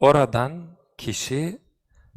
Oradan kişi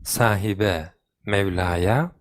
sahibe, Mevla'ya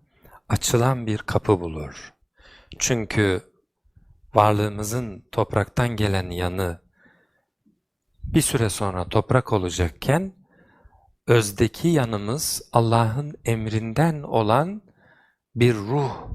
açılan bir kapı bulur. Çünkü varlığımızın topraktan gelen yanı bir süre sonra toprak olacakken özdeki yanımız Allah'ın emrinden olan bir ruh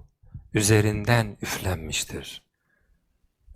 üzerinden üflenmiştir.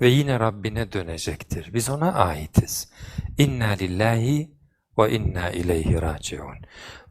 Ve yine Rabbine dönecektir. Biz ona aitiz. İnna lillahi ve inna ileyhi raciun.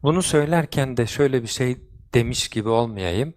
Bunu söylerken de şöyle bir şey demiş gibi olmayayım.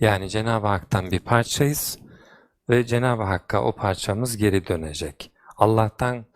Yani Cenab-ı Hak'tan bir parçayız ve Cenab-ı Hakk'a o parçamız geri dönecek. Allah'tan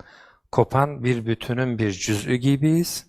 kopan bir bütünün bir cüz'ü gibiyiz.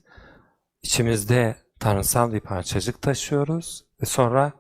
İçimizde tanrısal bir parçacık taşıyoruz ve sonra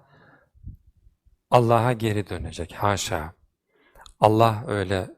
Allah'a geri dönecek. Haşa. Allah öyle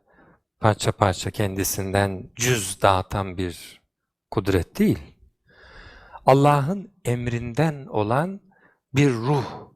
parça parça kendisinden cüz dağıtan bir kudret değil. Allah'ın emrinden olan bir ruh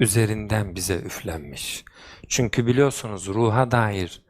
üzerinden bize üflenmiş. Çünkü biliyorsunuz ruha dair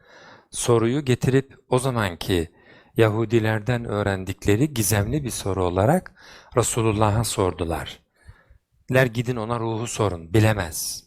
soruyu getirip o zamanki Yahudilerden öğrendikleri gizemli bir soru olarak Resulullah'a sordular. Der gidin ona ruhu sorun, bilemez.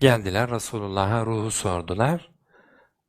Geldiler Resulullah'a ruhu sordular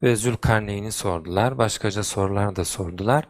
ve Zülkarneyn'i sordular, başkaca sorular da sordular.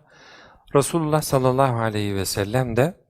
Resulullah sallallahu aleyhi ve sellem de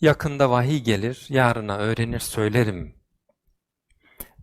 yakında vahiy gelir, yarına öğrenir söylerim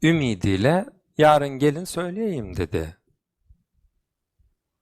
ümidiyle yarın gelin söyleyeyim dedi.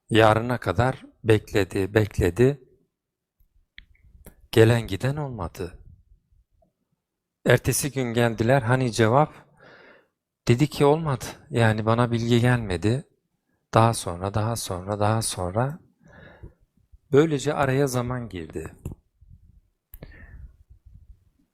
Yarına kadar bekledi, bekledi. Gelen giden olmadı. Ertesi gün geldiler, hani cevap? Dedi ki olmadı. Yani bana bilgi gelmedi. Daha sonra, daha sonra, daha sonra. Böylece araya zaman girdi.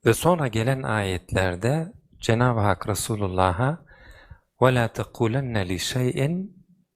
Ve sonra gelen ayetlerde Cenab-ı Hak Resulullah'a وَلَا تَقُولَنَّ لِشَيْءٍ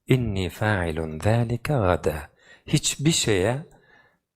inni fa'ilun zâlike gada. Hiçbir şeye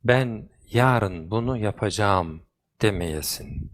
ben yarın bunu yapacağım demeyesin.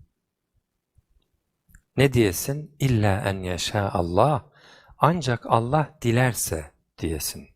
Ne diyesin? İlla en yaşa Allah. Ancak Allah dilerse diyesin.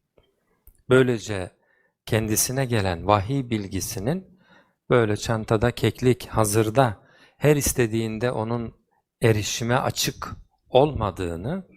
Böylece kendisine gelen vahiy bilgisinin böyle çantada keklik hazırda her istediğinde onun erişime açık olmadığını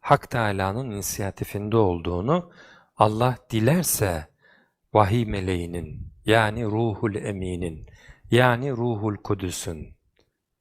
Hak Teâlâ'nın inisiyatifinde olduğunu Allah dilerse vahiy meleğinin yani ruhul eminin yani ruhul kudüsün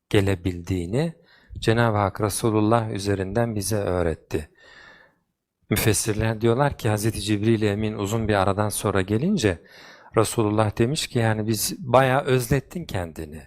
gelebildiğini Cenab-ı Hak Resulullah üzerinden bize öğretti. Müfessirler diyorlar ki Hz. Cibril Emin uzun bir aradan sonra gelince Resulullah demiş ki yani biz bayağı özlettin kendini.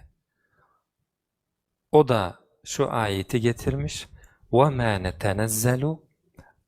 O da şu ayeti getirmiş. وَمَا نَتَنَزَّلُ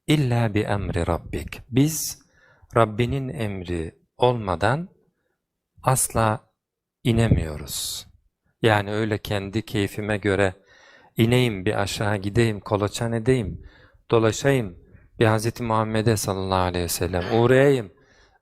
اِلَّا بِأَمْرِ رَبِّكَ Biz Rabbinin emri olmadan asla inemiyoruz. Yani öyle kendi keyfime göre ineyim bir aşağı gideyim, kolaçan edeyim, dolaşayım, bir Hz. Muhammed'e sallallahu aleyhi ve sellem uğrayayım,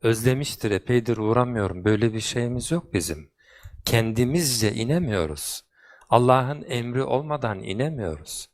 özlemiştir epeydir uğramıyorum, böyle bir şeyimiz yok bizim. Kendimizce inemiyoruz. Allah'ın emri olmadan inemiyoruz.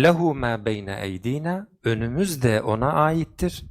Lehu ma beyne eydina önümüz de ona aittir.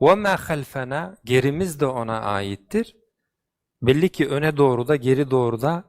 Ve ma halfena gerimiz de ona aittir. Belli ki öne doğru da geri doğru da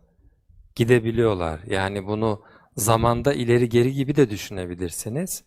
gidebiliyorlar. Yani bunu zamanda ileri geri gibi de düşünebilirsiniz.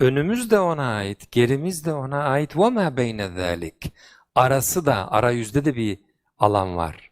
Önümüz de ona ait, gerimiz de ona ait. Ma beyne zalik. Arası da, arayüzde de bir alan var.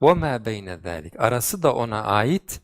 Ma beyne zalik. Arası da ona ait.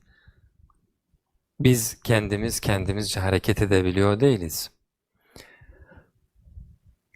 Biz kendimiz kendimizce hareket edebiliyor değiliz.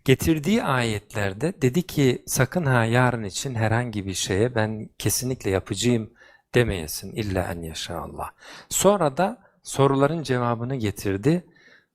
Getirdiği ayetlerde dedi ki sakın ha yarın için herhangi bir şeye ben kesinlikle yapıcıyım demeyesin illa en yaşallah. Sonra da soruların cevabını getirdi.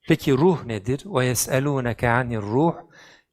Peki ruh nedir? Ve yeselûneke anir ruh.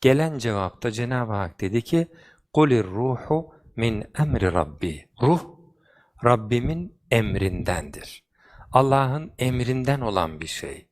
Gelen cevapta Cenab-ı Hak dedi ki kulir ruhu min emri rabbi. Ruh Rabbimin emrindendir. Allah'ın emrinden olan bir şey.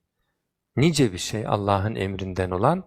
Nice bir şey Allah'ın emrinden olan.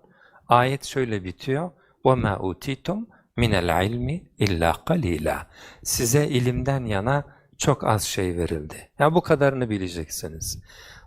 Ayet şöyle bitiyor. وَمَا اُوتِيتُمْ مِنَ الْعِلْمِ اِلَّا قَلِيلًا Size ilimden yana çok az şey verildi. Ya bu kadarını bileceksiniz.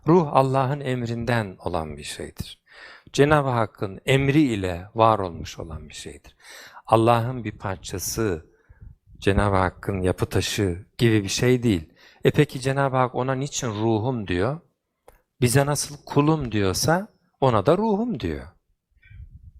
Ruh Allah'ın emrinden olan bir şeydir. Cenab-ı Hakk'ın emri ile var olmuş olan bir şeydir. Allah'ın bir parçası, Cenab-ı Hakk'ın yapı taşı gibi bir şey değil. E peki Cenab-ı Hak ona niçin ruhum diyor? Bize nasıl kulum diyorsa ona da ruhum diyor.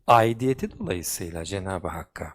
Aidiyeti dolayısıyla Cenab-ı Hakk'a.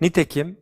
Nitekim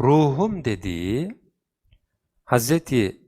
ruhum dediği Hazreti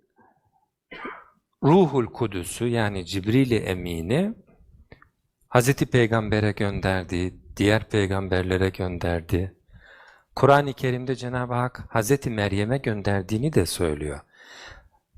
Ruhul Kudüs'ü yani Cibril-i Emin'i Hazreti Peygamber'e gönderdi, diğer peygamberlere gönderdi. Kur'an-ı Kerim'de Cenab-ı Hak Hazreti Meryem'e gönderdiğini de söylüyor.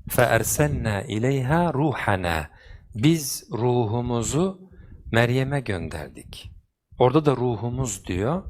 فَاَرْسَلْنَا اِلَيْهَا ruhana. Biz ruhumuzu Meryem'e gönderdik. Orada da ruhumuz diyor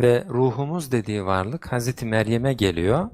ve ruhumuz dediği varlık Hazreti Meryem'e geliyor.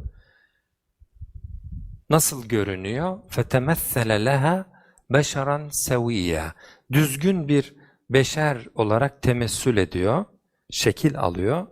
Nasıl görünüyor? فَتَمَثَّلَ لَهَا beşaran seviyya. Düzgün bir beşer olarak temessül ediyor, şekil alıyor.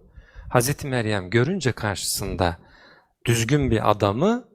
Hazreti Meryem görünce karşısında düzgün bir adamı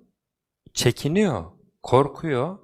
çekiniyor, korkuyor.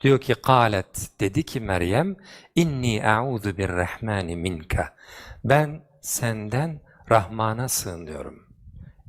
Diyor ki kalet dedi ki Meryem inni a'udhu birrahmani minka. Ben senden Rahman'a sığınıyorum.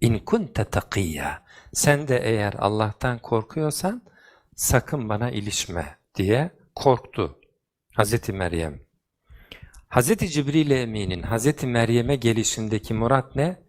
İn kunte takiyya. Sen de eğer Allah'tan korkuyorsan sakın bana ilişme diye korktu Hazreti Meryem. Hazreti Cibril Emin'in Hazreti Meryem'e gelişindeki murat ne?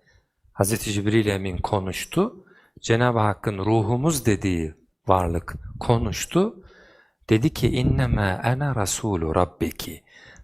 Hazreti Cibril Emin konuştu. Cenab-ı Hakk'ın ruhumuz dediği varlık konuştu. Dedi ki innema ana rasulü rabbiki.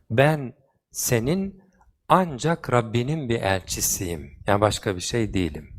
Ben senin ancak Rabbinin bir elçisiyim. Yani başka bir şey değilim.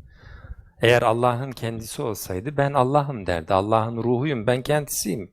Eğer Allah'ın kendisi olsaydı ben Allah'ım derdi. Allah'ın ruhuyum, ben kendisiyim.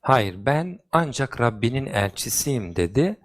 Hayır, ben ancak Rabbinin elçisiyim dedi.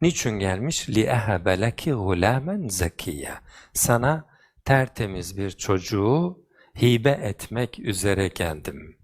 Niçin gelmiş? لِأَهَبَ لَكِ غُلَامًا زَكِيًّا Sana tertemiz bir çocuğu hibe etmek üzere geldim.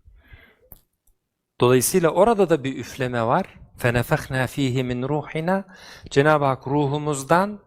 Dolayısıyla orada da bir üfleme var. فَنَفَخْنَا ف۪يهِ مِنْ ruhina Cenab-ı Hak ruhumuzdan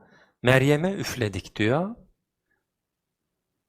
Meryem'e üfledik diyor.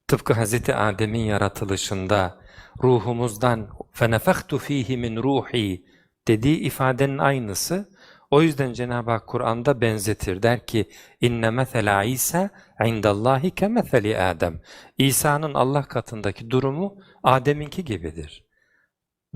Tıpkı Hz. Adem'in yaratılışında ruhumuzdan fenefektu fihi min ruhi dediği ifadenin aynısı. O yüzden Cenab-ı Hak Kur'an'da benzetir. Der ki inne mesela İsa indallahi ke meseli Adem. İsa'nın Allah katındaki durumu Adem'inki gibidir.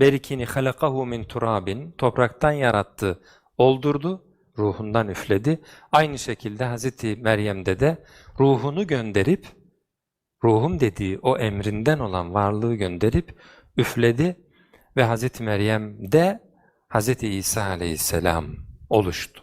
Berikini halakahu min turabin topraktan yarattı, oldurdu, ruhundan üfledi. Aynı şekilde Hz. Meryem'de de ruhunu gönderip ruhum dediği o emrinden olan varlığı gönderip üfledi ve Hazreti Meryem de Hazreti İsa aleyhisselam oluştu.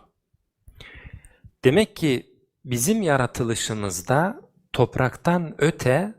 Demek ki bizim yaratılışımızda topraktan öte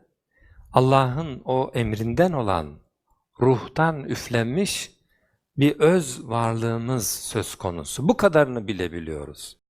Allah'ın o emrinden olan ruhtan üflenmiş bir öz varlığımız söz konusu. Bu kadarını bilebiliyoruz.